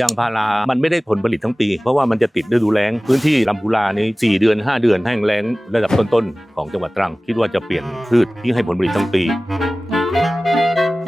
ยางพารา มันไม่ได้ผลผลิตทั้งปี เพราะว่ามันจะติดฤดูแล้ง พื้นที่ลำพูลานี้4เดือน 5 เดือนแห้งแล้งระดับต้นๆ ของจังหวัดตรัง คิดว่าจะเปลี่ยนพืชที่ให้ผลผลิตทั้งปี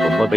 ผมก็ไป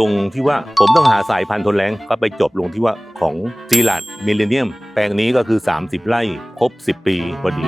ลงที่ว่าผมต้องหาสายพันธุ์ทนแรงก็ไปจบลงที่ว่าของซีลัดมิเลเนียม แปลงนี้ก็คือ 30 ไร่ครบ 10 ปีพอดี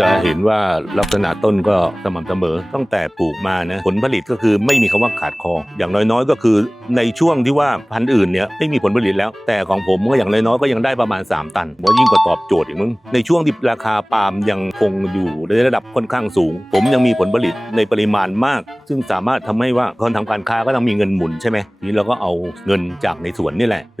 จะเห็นว่าลักษณะต้นก็สม่ำเสมอตั้งแต่ปลูกมานะผลผลิตก็คือไม่มีคำว่าขาดคอ อย่างน้อยๆ ก็คือในช่วงที่ว่าพันธุ์อื่นเนี่ยไม่มีผลผลิตแล้ว แต่ของผมก็อย่างน้อยๆก็ยังได้ประมาณ 3 ตันว่ายิ่งกว่าตอบโจทย์อีกมึงในช่วงที่ราคาปาล์มยังคงอยู่ในระดับค่อนข้างสูง ผมยังมีผลผลิตในปริมาณมาก ซึ่งสามารถทำให้ว่าคนทำการค้าก็ต้องมีเงินหมุนใช่ไหมนี้เราก็เอาเงินจากในสวนนี่แหละไป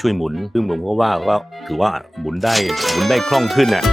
ช่วยหมุน ซึ่งผมก็ว่าก็ถือว่าหมุนได้หมุนได้คล่องขึ้นอะ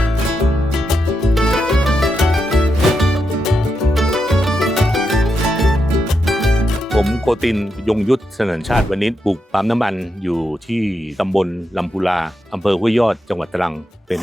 ผมโกตินยงยุทธสนันชาติวันนี้ปลูกปั๊มน้ำมันอยู่ที่ตำบลลำพูลาอำเภอห้วยยอดจังหวัดตรัง เป็น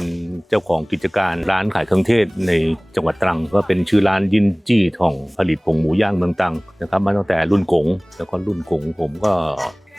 เจ้าของกิจการร้านขายเครื่องเทศในจังหวัดตรัง ก็เป็นชื่อร้านยินจี้ทองผลิตผงหมูย่างเมืองตรังนะครับมาตั้งแต่รุ่นกงแล้วก็รุ่นกงผมก็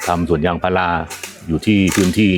ทำสวนยางพาราอยู่ที่พื้นที่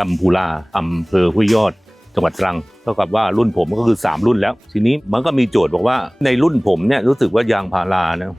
ลำพูลาอำเภอห้วยยอดจังหวัดตรังเท่ากับว่ารุ่นผมก็คือ 3 รุ่นแล้ว ทีนี้มันก็มีโจทย์บอกว่าในรุ่นผมเนี่ยรู้สึกว่ายางพารานะ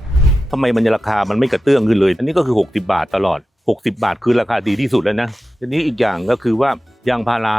ทำไมมันราคามันไม่กระเตื้องขึ้นเลย อันนี้ก็คือ 60 บาทตลอด 60 บาทคือราคาดีที่สุดแล้วนะทีนี้อีกอย่างก็คือว่ายางพารา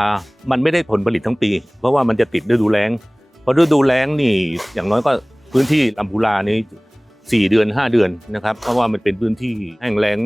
มันไม่ได้ผลผลิตทั้งปี เพราะว่ามันจะติดฤดูแล้งเพราะฤดูแล้งนี่อย่างน้อยก็พื้นที่ลำพูลานี้4เดือน5เดือนนะครับ เพราะว่ามันเป็นพื้นที่แห้งแล้ง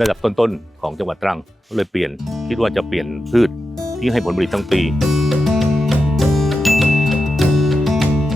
ระดับต้นๆของจังหวัดตรังก็เลยเปลี่ยนคิดว่าจะเปลี่ยนพืชที่ให้ผลผลิตทั้งปี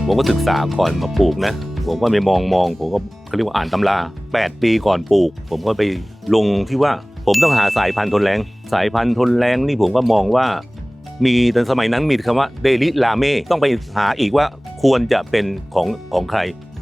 ผมก็ศึกษาก่อนมาปลูกนะ ผมก็ไปมองมองผมก็เขาเรียกว่าอ่านตำรา 8 ปีก่อนปลูก ผมก็ไปลงที่ว่าผมต้องหาสายพันธุ์ทนแรง สายพันธุ์ทนแรงนี่ผมก็มองว่า มีแต่สมัยนั้นมีคำว่าเดลิลาเม่ต้องไปหาอีกว่าควรจะเป็นของของใคร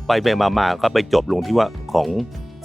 ไปไปมามาก็ไปจบลงที่ว่าของ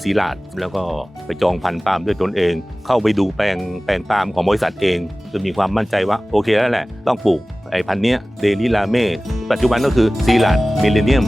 ซีลาดแล้วก็ไปจองพันธุ์ปาล์มด้วยตนเอง เข้าไปดูแปลงแปลงปาล์มของบริษัทเองจนมีความมั่นใจว่าโอเคแล้วแหละ ต้องปลูกไอ้พันธุ์เนี้ยเดลิลาเม่ปัจจุบันก็คือซีลาดมิเลเนียม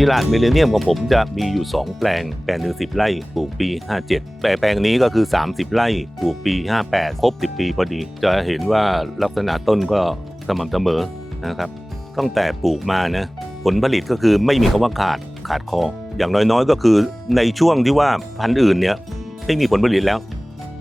ซีลาดมิเลเนียมของผมจะมีอยู่ 2 แปลง แปลงหนึ่งสิบไร่ปลูกปี 57 แต่แปลงนี้ก็คือ 30 ไร่ปลูกปี 58 ครบ 10 ปีพอดี จะเห็นว่าลักษณะต้นก็สม่ำเสมอนะครับตั้งแต่ปลูกมานะผลผลิตก็คือไม่มีคำว่าขาดขาดคอ อย่างน้อยๆ ก็คือในช่วงที่ว่าพันธุ์อื่นเนี่ยไม่มีผลผลิตแล้ว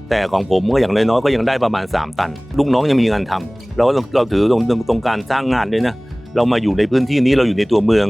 แต่ของผมก็อย่างน้อยๆก็ยังได้ประมาณ 3 ตัน ลูกน้องยังมีงานทำเราเราถือตรงตรงตรงการสร้างงานด้วยนะเรามาอยู่ในพื้นที่นี้เราอยู่ในตัวเมือง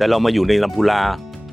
แต่เรามาอยู่ในลำพูลา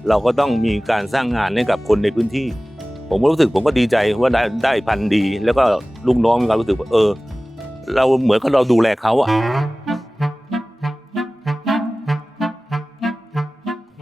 เราก็ต้องมีการสร้างงานให้กับคนในพื้นที่ ผมก็รู้สึกผมก็ดีใจว่าได้ได้พันธุ์ดี แล้วก็ลูกน้องมีความรู้สึกว่าเออ เราเหมือนกับเราดูแลเขาอะ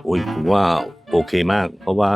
โอ้ยผมว่าโอเคมาก เพราะว่า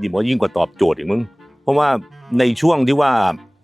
ยิ่งว่ายิ่งกว่าตอบโจทย์อีกมึงเพราะว่าในช่วงที่ว่า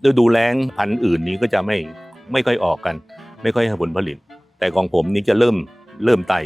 ฤดูแล้งพันธุ์อื่นนี้ก็จะไม่ไม่ค่อยออกกัน ไม่ค่อยให้ผลผลิต แต่ของผมนี้จะเริ่มเริ่มไต่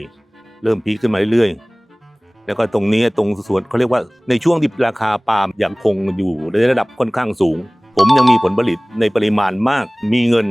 เริ่มพีคขึ้นมาเรื่อยๆ แล้วก็ตรงนี้ตรงส่วนเขาเรียกว่าในช่วงที่ราคาปาล์มยังคงอยู่ในระดับค่อนข้างสูง ผมยังมีผลผลิตในปริมาณมาก มีเงิน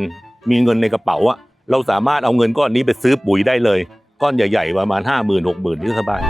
มีเงินในกระเป๋าอะเราสามารถเอาเงินก้อนนี้ไปซื้อปุ๋ยได้เลย ก้อนใหญ่ ๆ ประมาณห้าหมื่นหกหมื่นที่สบาย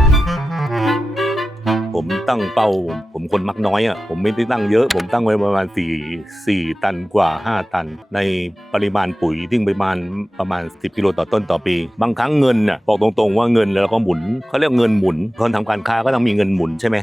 ผมตั้งเป้า ผมคนมักน้อยอะผมไม่ได้ตั้งเยอะ ผมตั้งไว้ประมาณ4 4ตันกว่า 5 ตัน ในปริมาณปุ๋ยที่ประมาณประมาณ 10กิโลต่อต้นต่อปี บางครั้งเงินน่ะบอกตรงๆว่าเงินแล้วก็หมุนเขาเรียกเงินหมุนคนทำการค้าก็ต้องมีเงินหมุนใช่ไหม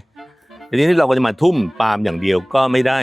ทีนี้เราก็จะมาทุ่มปาล์มอย่างเดียวก็ไม่ได้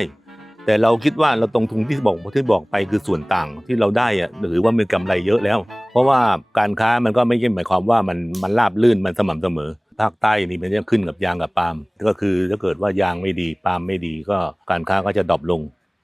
แต่เราคิดว่าเราตรงทุนที่บอกที่บอกไปคือส่วนต่างที่เราได้อะถือว่ามีกำไรเยอะแล้ว เพราะว่าการค้ามันก็ไม่ใช่หมายความว่ามันมันราบลื่นมันสม่ำเสมอ ภาคใต้นี่มันจะขึ้นกับยางกับปาล์มก็คือถ้าเกิดว่ายางไม่ดีปาล์มไม่ดีก็การค้าก็จะดรอปลง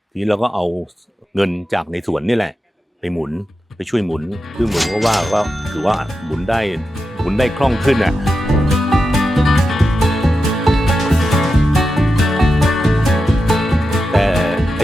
ทีนี้เราก็เอาเงินจากในสวนนี่แหละ ไปหมุนไปช่วยหมุนซึ่งผมก็ว่าก็ถือว่าหมุนได้หมุนได้คล่องขึ้นอะ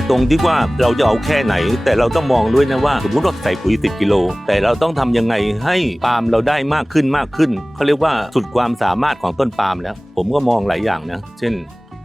ตรงที่ว่าเราจะเอาแค่ไหน แต่เราต้องมองด้วยนะว่าสมมติเราใส่ปุ๋ย 10 กิโล แต่เราต้องทำยังไงให้ปาล์มเราได้มากขึ้นมากขึ้นเขาเรียกว่าสุดความสามารถของต้นปาล์มแล้ว ผมก็มองหลายอย่างนะ เช่น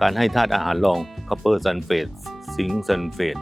การให้ธาตุอาหารรองคอปเปอร์ซัลเฟตซิงค์ซัลเฟต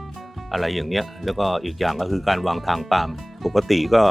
อะไรอย่างเนี้ยแล้วก็อีกอย่างก็คือการวางทางปาล์มปกติก็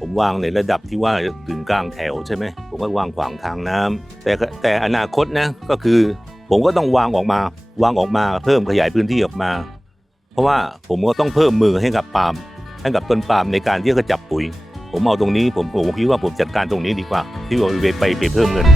ผมวางในระดับที่ว่าถึงกลางแถวใช่ไหมผมก็วางขวางทางน้ำแต่แต่อนาคตนะก็คือ ผมก็ต้องวางออกมา วางออกมาเพิ่มขยายพื้นที่ออกมา เพราะว่าผมก็ต้องเพิ่มมือให้กับปาล์มให้กับต้นปาล์มในการที่จะจับปุ๋ย ผมเอาตรงนี้ผมผมคิดว่าผมจัดการตรงนี้ดีกว่า ที่ว่าไปไปเพิ่มเงิน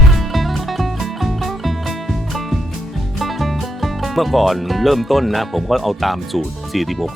เมื่อก่อนเริ่มต้นนะ ผมก็เอาตามสูตร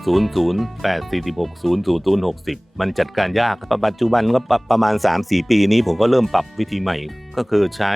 4600 8 4600 60 มันจัดการยากปัจจุบันก็ประประมาณ 3-4 ปีนี้ผมก็เริ่มปรับวิธีใหม่ก็คือใช้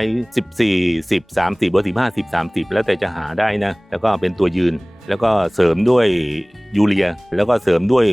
14 10 30หรือ15 10 30 แล้วแต่จะหาได้นะ แล้วก็เป็นตัวยืน แล้วก็เสริมด้วยยูเรีย แล้วก็เสริมด้วย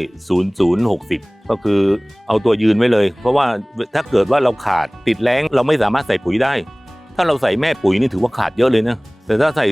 0060 ก็คือเอาตัวยืนไว้เลย เพราะว่าถ้าเกิดว่าเราขาดติดแรงเราไม่สามารถใส่ปุ๋ยได้ ถ้าเราใส่แม่ปุ๋ยนี่ถือว่าขาดเยอะเลยนะแต่ถ้าใส่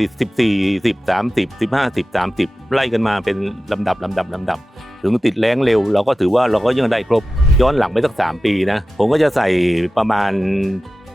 14 10 30 15 10 30 ไล่กันมาเป็นลำดับลำดับลำดับ ถึงติดแรงเร็ว เราก็ถือว่าเราก็ยังได้ครบย้อนหลังไปสัก 3 ปีนะ ผมก็จะใส่ประมาณ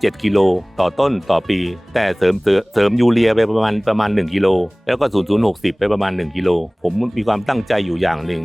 7 กิโลต่อต้นต่อปี แต่เสริมเสริมยูเรียไปประมาณประมาณ 1 กิโล แล้วก็ 0060 ไปประมาณ 1 กิโล ผมมีความตั้งใจอยู่อย่างหนึ่ง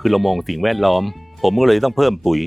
คือเรามองสิ่งแวดล้อม ผมก็เลยต้องเพิ่มปุ๋ย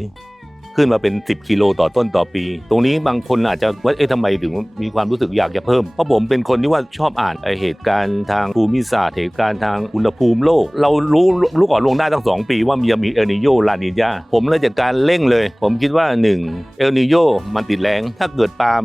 ขึ้นมาเป็น 10 กิโลต่อต้นต่อปี ตรงนี้บางคนอาจจะว่าเอ๊ะทำไมถึงมีความรู้สึกอยากจะเพิ่ม เพราะผมเป็นคนที่ว่าชอบอ่านไอเหตุการณ์ทางภูมิศาสตร์เหตุการณ์ทางอุณหภูมิโลก เรารู้รู้ก่อนลงหน้ตั้งสองปีว่ามีจะมีเอลนิโยลานิญาผมเลยจัดการเร่งเลย ผมคิดว่า 1. เอลนิโยมันติดแรงถ้าเกิดปาล์ม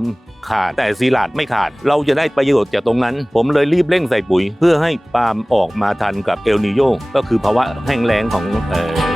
ขาดแต่ซีลาดไม่ขาด เราจะได้ประโยชน์จากตรงนั้น ผมเลยรีบเร่งใส่ปุ๋ย เพื่อให้ปาล์มออกมาทันกับเอลนิโยก็คือภาวะแห้งแล้งของ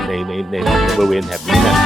ในในในบริเวณแถบนี้นะ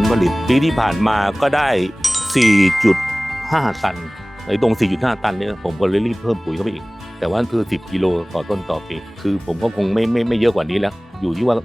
ลผลิต ปีที่ผ่านมาก็ได้ 4.5 ตันไอ้ตรง 4.5 ตันเนี่ยผมก็เลยรีบเพิ่มปุ๋ยเข้าไปอีก แต่ว่าคือ 10 กิโลต่อต้นต่อปี คือผมก็คงไม่ไม่ไม่เยอะกว่านี้แล้ว อยู่ที่ว่า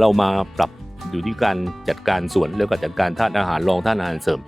เรามาปรับอยู่ที่การจัดการสวนแล้วก็จัดการธาตุอาหารรองธาตุอาหารเสริม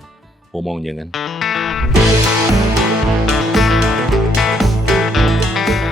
ผมมองอย่างนั้น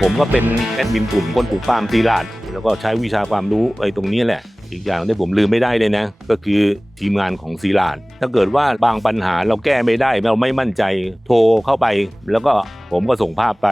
ผมก็เป็นแอดมินกลุ่มคนปลูกปาล์มตีลาด แล้วก็ใช้วิชาความรู้ไอ้ตรงนี้แหละ อีกอย่างที่ผมลืมไม่ได้เลยนะ ก็คือทีมงานของซีลาดถ้าเกิดว่าบางปัญหาเราแก้ไม่ได้เราไม่มั่นใจโทรเข้าไป แล้วก็ผมก็ส่งภาพไป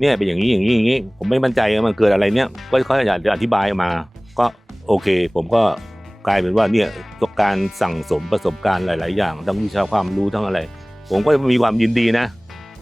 เนี่ยเป็นอย่างนี้อย่างนี้อย่างนี้ ผมไม่มั่นใจมันเกิดอะไรเนี่ยก็เขาอยากจะอธิบายมา ก็โอเค ผมก็กลายเป็นว่าเนี่ยการสั่งสมประสบการณ์หลาย ๆ อย่าง ทั้งวิชาความรู้ทั้งอะไร ผมก็มีความยินดีนะ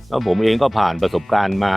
แล้วผมเองก็ผ่านประสบการณ์มา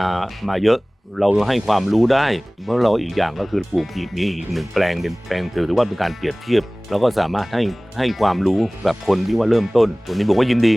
มาเยอะ เราให้ความรู้ได้ เพราะเราอีกอย่างก็คือปลูกอีกมีอีกหนึ่งแปลงเป็นแปลงถือว่าเป็นการเปรียบเทียบเราก็สามารถให้ให้ความรู้กับคนที่ว่าเริ่มต้นตัวนี้ผมว่ายินดี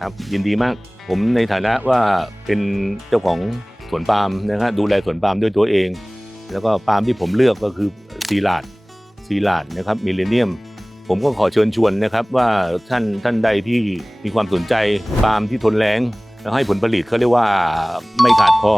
ครับ ยินดีมาก ผมในฐานะว่าเป็นเจ้าของสวนปาล์มนะครับดูแลสวนปาล์มด้วยตัวเอง แล้วก็ปาล์มที่ผมเลือกก็คือซีลาดซีลาดนะครับมิเลเนียมผมก็ขอเชิญชวนนะครับว่าท่านท่านใดที่มีความสนใจปาล์มที่ทนแล้งแล้วให้ผลผลิตเขาเรียกว่าไม่ขาดคอ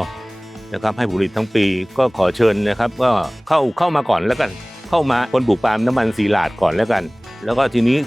นะครับให้ผลิตทั้งปีก็ขอเชิญนะครับก็เข้าเข้ามาก่อนแล้วกัน เข้ามาคนปลูกปาล์มน้ำมันซีลาดก่อนแล้วกัน แล้วก็ทีนี้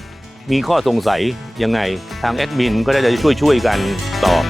มีข้อสงสัยยังไงทางแอดมินก็ได้จะช่วยช่วยกันตอบ